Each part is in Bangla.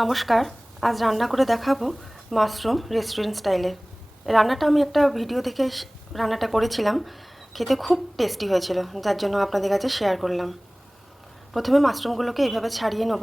নমস্কার, আজ রান্না করে দেখাবো মাশরুম রেস্টুরেন্ট স্টাইলে রান্নাটা আমি একটা ভিডিও দেখে রান্নাটা করেছিলাম, খেতে খুব টেস্টি হয়েছিল, যার জন্য আপনাদের কাছে শেয়ার করলাম। প্রথমে মাশরুমগুলোকে এইভাবে ছাড়িয়ে নেব।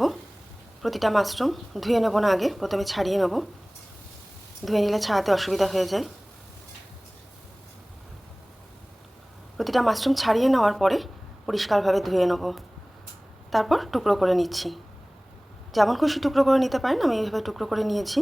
প্রতিটা মাশরুম ধুয়ে নেব না আগে, প্রথমে ছাড়িয়ে নেব। ধুয়ে নিলে ছাড়াতে অসুবিধা হয়ে যায়। প্রতিটা মাশরুম ছাড়িয়ে নেওয়ার পরে পরিষ্কারভাবে ধুয়ে নেব। তারপর টুকরো করে নিচ্ছি। যেমন খুশি টুকরো করে নিতে পারেন, আমি এইভাবে টুকরো করে নিয়েছি।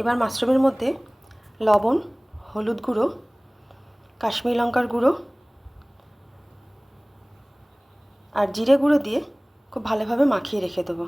এবার মাশরুমের মধ্যে লবণ, হলুদ গুঁড়ো, কাশ্মীর লঙ্কার গুঁড়ো আর জিরে গুঁড়ো দিয়ে খুব ভালোভাবে মাখিয়ে রেখে দেবো।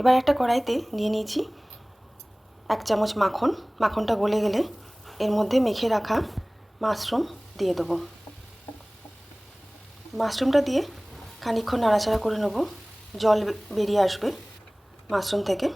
এবার একটা কড়াইতে নিয়ে নিয়েছি এক চামচ মাখন। মাখনটা গলে গেলে এর মধ্যে মেখে রাখা মাশরুম দিয়ে দেবো। মাশরুমটা দিয়ে খানিকক্ষণ নাড়াচাড়া করে নেব। জল বেরিয়ে আসবে মাশরুম থেকে।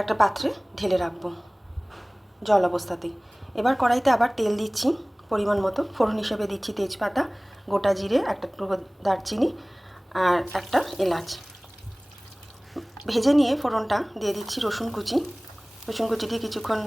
একটা পাত্রে ঢেলে রাখব জল অবস্থাতেই। এবার কড়াইতে আবার তেল দিচ্ছি পরিমাণ মতো। ফোড়ন হিসেবে দিচ্ছি তেজপাতা, গোটা জিরে, একটা টুকরো দারচিনি আর একটা এলাচ। ভেজে নিয়ে ফোড়নটা দিয়ে দিচ্ছি রসুন কুচি। রসুন কুচি দিয়ে কিছুক্ষণ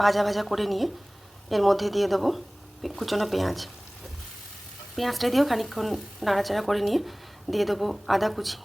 ভাজা ভাজা করে নিয়ে এর মধ্যে দিয়ে দেবো কুচনো পেঁয়াজ। পেঁয়াজটা দিয়েও খানিকক্ষণ নাড়াচাড়া করে নিয়ে দিয়ে দেবো আদা কুচি।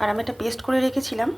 আর আমি একটা পেস্ট করে রেখেছিলাম,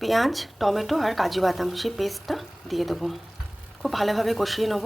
পেঁয়াজ, টমেটো আর কাজু বাদাম, সেই পেস্টটা দিয়ে দেবো। খুব ভালোভাবে কষিয়ে নেব।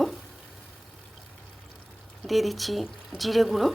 দিয়ে দিচ্ছি জিরে গুঁড়ো,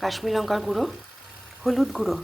কাশ্মীর লঙ্কার গুঁড়ো, হলুদ গুঁড়ো।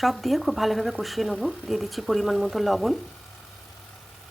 সব দিয়ে খুব ভালোভাবে কষিয়ে নেব। দিয়ে দিচ্ছি পরিমাণ মতো লবণ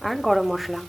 আর গরম মশলা।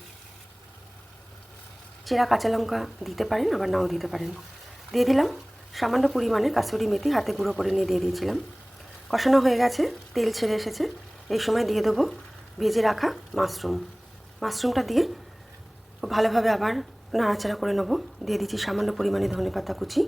চেরা কাঁচা লঙ্কা দিতে পারেন, আবার নাও দিতে পারেন। দিয়ে দিলাম সামান্য পরিমাণে কাসুরি মেথি, হাতে গুঁড়ো করে নিয়ে দিয়ে দিয়েছিলাম। কষানো হয়ে গেছে, তেল ছেড়ে এসেছে। এই সময় দিয়ে দেবো ভেজে রাখা মাশরুম। মাশরুমটা দিয়ে খুব ভালোভাবে আবার নাড়াচাড়া করে নেব। দিয়ে দিচ্ছি সামান্য পরিমাণে ধনে পাতা কুচি।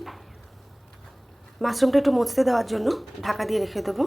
মাশরুমটা একটু মচতে দেওয়ার জন্য ঢাকা দিয়ে রেখে দেবো।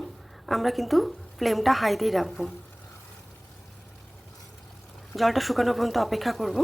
আমরা কিন্তু ফ্লেমটা হাই দিয়ে রাখব। জলটা শুকানো পর্যন্ত অপেক্ষা করব।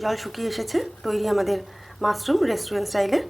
জল শুকিয়ে এসেছে, তৈরি আমাদের মাশরুম রেস্টুরেন্ট স্টাইলে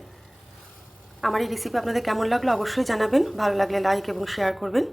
আমার এই রেসিপি আপনাদের কেমন লাগল অবশ্যই জানাবেন। ভালো লাগলে লাইক এবং শেয়ার করবেন।